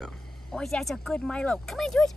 Oh, that's a good Milo. Come on, George.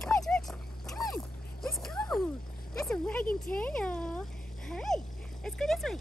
Come on, George. Come on. Let's go. That's a wagging tail. Hey, Let's go this way.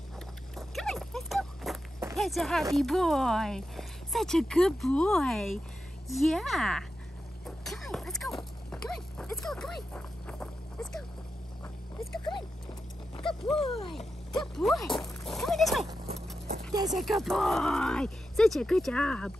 Come on. Let's go. That's a happy boy. Such a good boy. Yeah. Come on. Let's go. Come on. Let's go. Come on. Let's go. Let's go. Come on. Good boy. Good boy. Come on this way. That's a good boy. Such a good job.